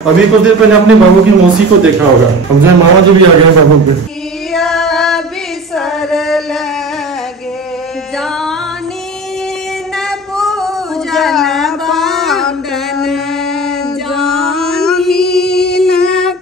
अभी कुछ देर पहले अपने बाबू की मौसी को देखा होगा। हम जो मामा जी भी आ गए बाबू पे। किया बिसर लगे जानी न पूजन बांधन जानी न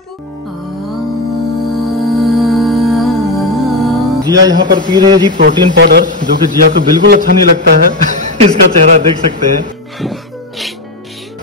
जिया यहाँ पर पी रहे हैं जी प्रोटीन पाउडर जो कि जिया को बिल्कुल अच्छा नहीं लगता है। इसका चेहरा देख सकते हैं।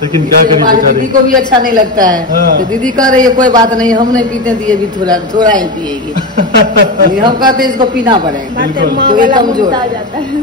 लेकिन क्या करें दीदी को भी अच्छा नहीं लगता है। हाँ। तो दीदी कह रही है कोई बात नहीं हम नहीं पीते दिए भी थोड़ा थोड़ा ही पिएगी। हम कहते इसको पीना पड़ेगा। बिल्कुल। कमज़ोर।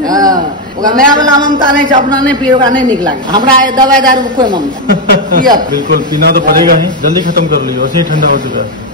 हाँ। मैं वाला ममता नहीं अपना नहीं पिए नहीं निक लागे हमरा दवाई दारू कोई ममता बिल्कुल पीना तो पड़ेगा ही। जल्दी खत्म कर लीजिए वैसे ही ठंडा हो चुका है।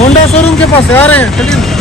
होंडा शोरूम के पास आ रहे हैं चलिए।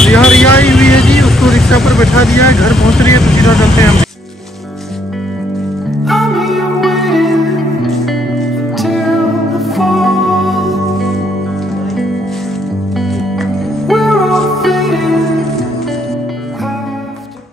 ना। रिया आई हुई है जी, उसको रिक्शा पर बैठा दिया है, घर पहुँच रही है तो सीधा चलते हैं हम.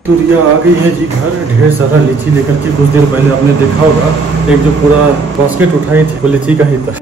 तो रिया आ गई है जी घर, ढेर सारा लीची लेकर के कुछ देर पहले आपने देखा होगा, एक जो पूरा बास्केट उठाई थी, वो लीची का ही था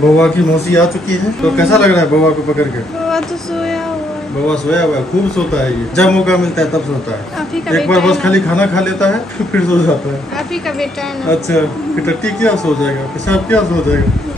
बउआ की मौसी आ चुकी है। तो कैसा लग रहा है बउआ को पकड़ के? बाबा तो सोया हुआ है। बउआ सोया हुआ है खूब सोता है ये। जब मौका मिलता है तब सोता है। ही का एक बार बस खाली खाना खा लेता है फिर सो जाता है। आप ही का बेटा है अच्छा फिर टट्टी क्या सो जाएगा? पेशाब क्या सो जाएगा?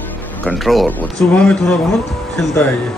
With सुबह में थोड़ा बहुत खेलता है ये।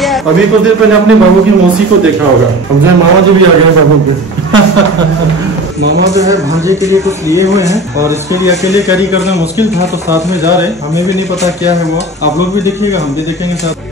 के अभी कुछ देर पहले अपने बाबू की मौसी को देखा होगा। हम जो मामा जी भी आ गए बाबू पे। मामा जो है भांजे के लिए कुछ लिए हुए हैं और इसके लिए अकेले कैरी करना मुश्किल था तो साथ में जा रहे। हमें भी नहीं पता क्या है वो। आप लोग भी देखिएगा, हम भी देखेंगे साथ।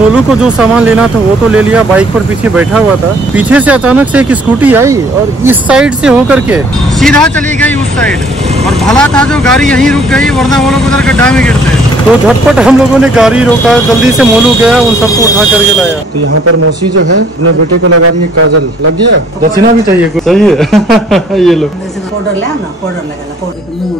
मोलू को जो सामान लेना था, वो तो ले लिया, बाइक पर पीछे बैठा हुआ था। पीछे से अचानक से एक स्कूटी आई और इस साइड से होकर के सीधा चली गई उस साइड। और भला था जो गाड़ी यहीं रुक गई वरना वो लोग उधर गड्ढा में गिरते। तो झटपट हम लोगों ने गाड़ी रोका जल्दी से मोलू गया उन सबको उठा करके लाया। तो यहाँ पर मौसी जो है अपने बेटे को लगा रही है काजल। लग गया? दक्षिणा भी चाहिए कुछ? सही है। ये लो। पाउडर ले ना पाउडर लगा पाउडर मुँह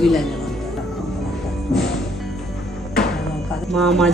भी लगे मामा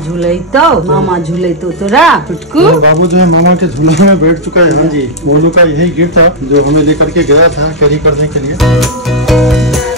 मामा झूलैतो तोरा टुटकू तो बाबू जो है मामा के झूला में बैठ चुका है हाँ जी। मोलू का यही गिफ्ट था जो हमें लेकर के गया था कैरी करने के लिए।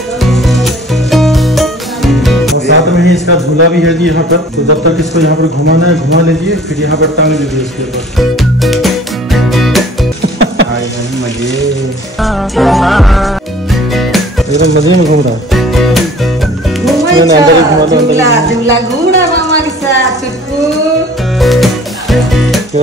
साथ में ही इसका झूला भी है जी यहाँ पर। तो जब तक इसको यहाँ पर घुमाना है घुमा लीजिए फिर यहाँ पर टांग लीजिए इसके ऊपर। एकदम मज़े में घूम रहा है।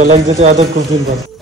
लग जाते आदत कुछ दिन बाद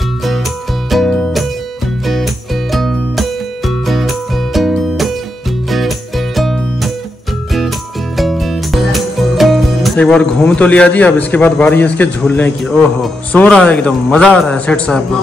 एक बार घूम तो लिया जी अब इसके बाद बारी है इसके झूलने की। ओहो सो रहा है एकदम मज़ा आ रहा है सेठ साहब को।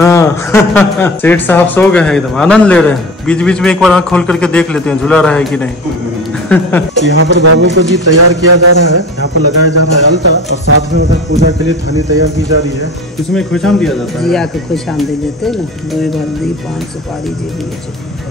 हाँ। सेठ साहब सो गए हैं एकदम आनंद ले रहे हैं। बीच बीच में एक बार आँख खोल करके देख लेते हैं झूला रहा है कि नहीं। यहाँ पर बाबू को जी तैयार किया जा रहा है यहाँ पर लगाया जा रहा है अलता और साथ में उधर पूजा के लिए थाली तैयार की जा रही है। इसमें खुशाम दिया जाता है। जिया के खुश आमदी देते ना। दो हल्दी पान सुपारी जे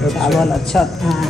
चावल अच्छा। हाँ।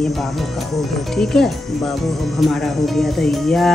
ये बाबू का हो गया ठीक है? बाबू हमारा हो गया दैया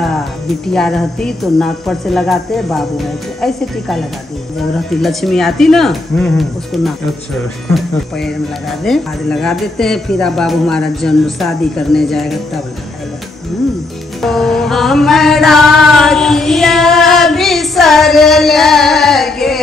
बिटिया रहती तो नाक पर से लगाते बाबू है तो ऐसे टीका लगा दिए जब रहती लक्ष्मी आती ना हम्म हम्म। उसको नाक अच्छा। पैर में लगा दे आज लगा देते हैं फिर अब बाबू हमारा जन्म शादी करने जाएगा तब लगाएगा। हम्म। हमरा किया बिसर लगे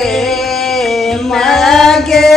मगे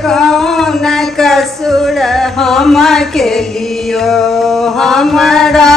कसुर हम के लियो हमरा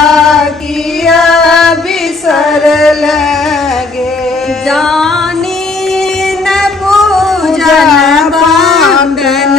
किया बिसर लगे। जानी न पूजन बांधन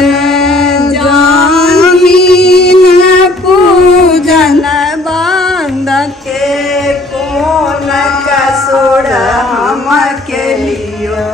जानी न पूजन बाँध के कौन कसुर हम के लियो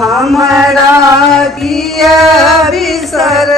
हमरा किया बिसर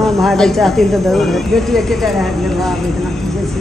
हाँ भागे चाहती तो ज़रूर है। बेटी अकेले रह गए बाप इतना जैसे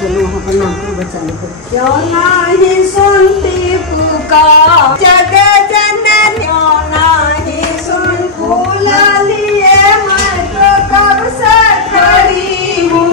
चलो वहाँ पर नाम को बचा लो क्यों नहीं सुनती पुकार जग जननी नहीं सुन फूला लिए मैं तो कब से खड़ी हूँ?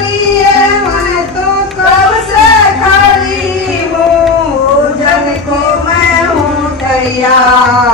लिए मैं तो कब से खड़ी हूँ? को मैं हूँ तैयार।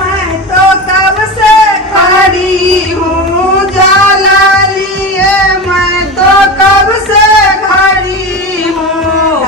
मैं तो कब से खड़ी हूँ। जला मैं तो कब से हूँ।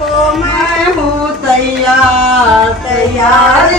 को मैं हूँ तैयार तैयार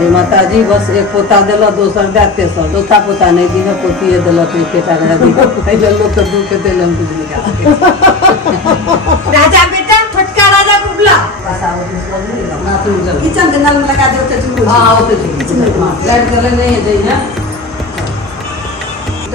हे माता जी बस एक पोता दिल दोसर दे तेसर चौथा पोता नहीं दी पोतिए दिल एकेटा रह लोग तो दू के दिल हम कुछ निकाल राजा बेटा फटका राजा कुबला किचन के नल में लगा दे तो हाँ वो तो ठीक लाइट गले नहीं है जई है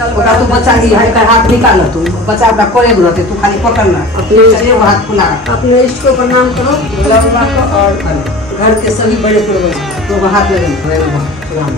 ओकरा तू बच्चा की है कर हाथ निकाल तू। बच्चा ओकरा करे रहते तू खाली पकड़ना अपने से हाथ खुला अपने इष्ट को प्रणाम करो। भोला बाबा को और घर के सभी बड़े पूर्वज तो हाथ लगे प्रणाम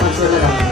पाँच सौ लगा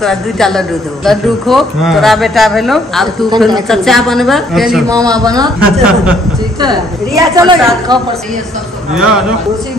तोरा दूटा लड्डू दो लड्डू खो हाँ। तोरा बेटा भेलो। अब तू चचा बनबे तेरी मामा बनो ठीक है। रिया चलो।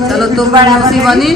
चलो तुम बड़ा खुशी बनी।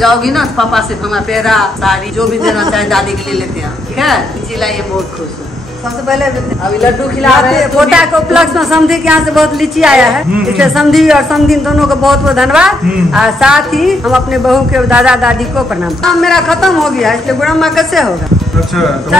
जाओगी ना पापा से हमारा पेड़ा साड़ी जो भी देना चाहे दादी के लिए लेते हैं। ठीक है? इसीलिए बहुत खुश हूँ। सबसे पहले अभी लड्डू खिला रहे हैं। पोता को उपलक्ष्य में समधी के यहाँ से बहुत लीची आया है। इसलिए समधी और समधी दोनों को बहुत बहुत धन्यवाद। और साथ ही हम अपने बहू के दादा दादी को प्रणाम। काम मेरा खत्म हो गया इसलिए बुढ़ा कैसे होगा? अच्छा तो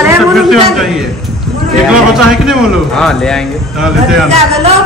बचा है कि नहीं बोलो हाँ ले आएँगे। हाँ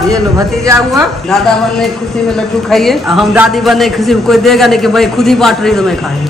ये लो भतीजा हुआ। दादा बनने खुशी में लड्डू खाइए। हम दादी बनने खुशी में कोई देगा नहीं कि भाई खुद ही बांट रही तो मैं खाएँगे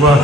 वाह।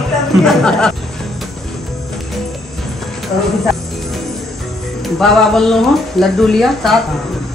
बाबा बोलो हो लड्डू लिया साथ।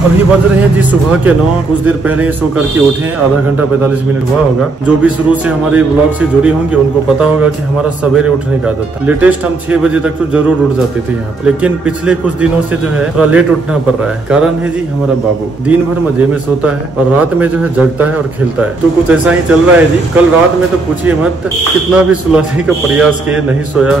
अभी बज रहे हैं जी सुबह के नौ। कुछ देर पहले ही सो करके उठे। हैं, आधा घंटा पैंतालीस मिनट हुआ होगा। जो भी शुरू से हमारे ब्लॉग से जुड़ी होंगी उनको पता होगा कि हमारा सवेरे उठने का आदत था। लेटेस्ट हम छह बजे तक तो ज़रूर उठ जाते थे यहाँ लेकिन पिछले कुछ दिनों से जो है थोड़ा लेट उठना पड़ रहा है। कारण है जी हमारा बाबू। दिन भर मज़े में सोता है और रात में जो है जगता है और खेलता है। तो कुछ ऐसा ही चल रहा है जी। कल रात में तो पूछिए मत कितना भी सुलाने का प्रयास किए नहीं सोया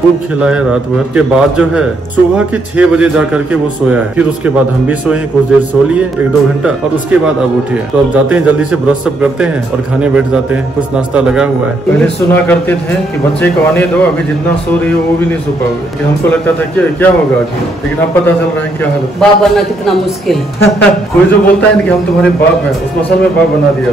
खूब खेला है रात भर। के बाद जो है सुबह के छह बजे जा करके वो सोया है। फिर उसके बाद हम भी सोए कुछ देर सो लिए एक दो घंटा और उसके बाद अब उठे तो अब जाते हैं जल्दी से ब्रश सब करते हैं और खाने बैठ जाते हैं। कुछ नाश्ता लगा हुआ है। पहले सुना करते थे कि बच्चे को आने दो अभी जितना सो रही हो वो भी नहीं सो पाओगे। हमको लगता था कि क्या होगा लेकिन अब पता चल रहा है क्या हालत। बाप बनना कितना मुश्किल है। कोई जो बोलता है ना कि हम तुम्हारे बाप है उसको असल में बाप बना दिया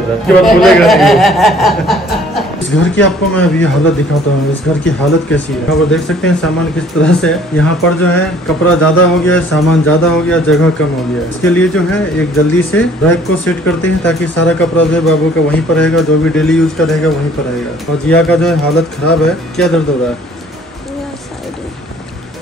था। उसके बाद बोलेगा। इस घर की आपको मैं अभी हालत दिखाता हूँ। इस घर की हालत कैसी है? वो देख सकते हैं सामान किस तरह से है। यहाँ पर जो है कपड़ा ज़्यादा हो गया है सामान ज़्यादा हो गया जगह कम हो गया इसके लिए जो है एक जल्दी से रैक को सेट करते हैं ताकि सारा कपड़ा जो है बाबू का वहीं पर रहेगा जो भी डेली यूज़ का रहेगा वहीं पर रहेगा। और जिया का जो है हालत खराब है। क्या दर्द हो रहा है?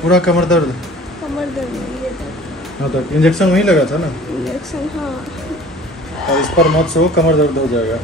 पूरा कमर दर्द? कमर दर्द हाँ तक इंजेक्शन वहीं लगा था ना? इंजेक्शन हाँ। और इस पर मत सो कमर दर्द हो जाएगा।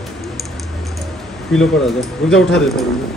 किलो पर आ जाओ रुक जा उठा देता हूँ।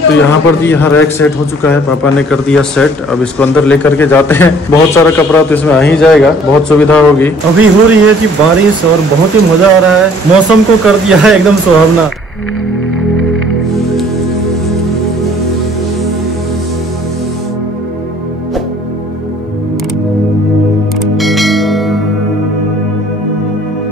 तो यहाँ पर जी, यहाँ रैक सेट हो चुका है। पापा ने कर दिया सेट अब इसको अंदर लेकर के जाते हैं। बहुत सारा कपड़ा तो इसमें आ ही जाएगा। बहुत सुविधा होगी। अभी हो रही है जी बारिश और बहुत ही मज़ा आ रहा है। मौसम को कर दिया है एकदम सुहावना।